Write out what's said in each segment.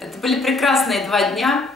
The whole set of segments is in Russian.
Это были прекрасные два дня,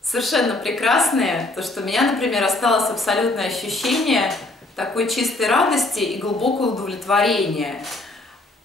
совершенно прекрасные, то что у меня, например, осталось абсолютное ощущение такой чистой радости и глубокого удовлетворения.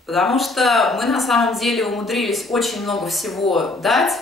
Потому что мы на самом деле умудрились очень много всего дать.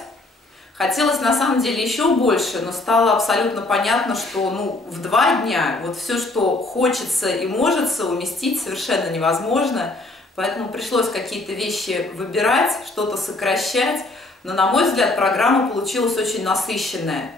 Хотелось на самом деле еще больше, но стало абсолютно понятно, что ну, в два дня вот все, что хочется и может уместить, совершенно невозможно. Поэтому пришлось какие-то вещи выбирать, что-то сокращать. Но, на мой взгляд, программа получилась очень насыщенная.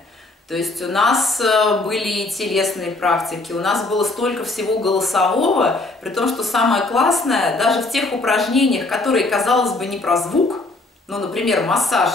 То есть у нас э, были и телесные практики, у нас было столько всего голосового, при том, что самое классное, даже в тех упражнениях, которые, казалось бы, не про звук, ну, например, массаж,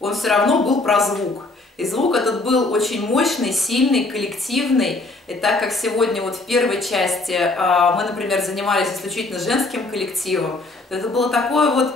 он все равно был про звук. И звук этот был очень мощный, сильный, коллективный. И так как сегодня вот в первой части а, мы, например, занимались исключительно женским коллективом, то это было такое вот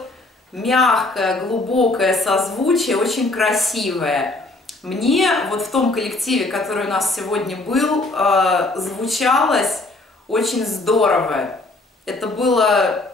мягкое, глубокое созвучие, очень красивое. Мне вот в том коллективе, который у нас сегодня был, а, звучалось очень здорово. Это было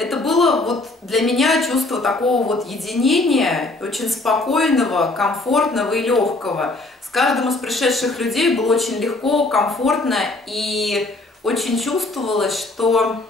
это было вот для меня чувство такого вот единения, очень спокойного, комфортного и легкого. С каждым из пришедших людей было очень легко, комфортно и очень чувствовалось, что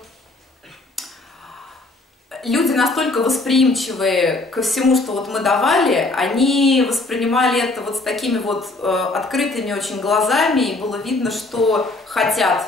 люди настолько восприимчивые ко всему, что вот мы давали, они воспринимали это вот с такими вот э, открытыми очень глазами, и было видно, что хотят,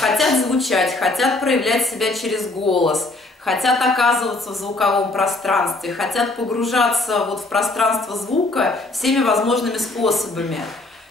хотят звучать, хотят проявлять себя через голос – хотят оказываться в звуковом пространстве, хотят погружаться вот в пространство звука всеми возможными способами.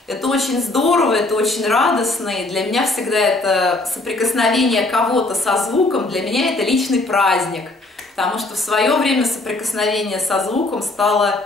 Это очень здорово, это очень радостно, и для меня всегда это соприкосновение кого-то со звуком, для меня это личный праздник, потому что в свое время соприкосновение со звуком стало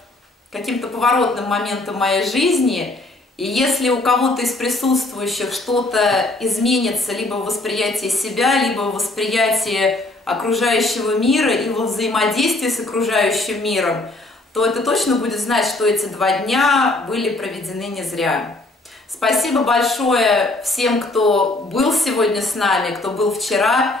каким-то поворотным моментом моей жизни, и если у кого-то из присутствующих что-то изменится либо в восприятии себя, либо в восприятии окружающего мира и во взаимодействии с окружающим миром, то это точно будет знать, что эти два дня были проведены не зря. Спасибо большое всем, кто был сегодня с нами, кто был вчера.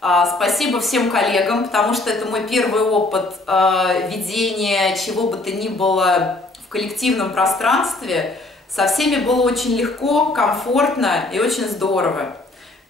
А, спасибо всем коллегам, потому что это мой первый опыт а, ведения чего бы то ни было в коллективном пространстве. Со всеми было очень легко, комфортно и очень здорово.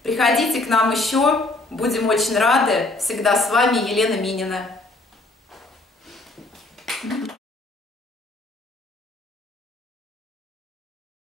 Приходите к нам еще, будем очень рады. Всегда с вами Елена Минина.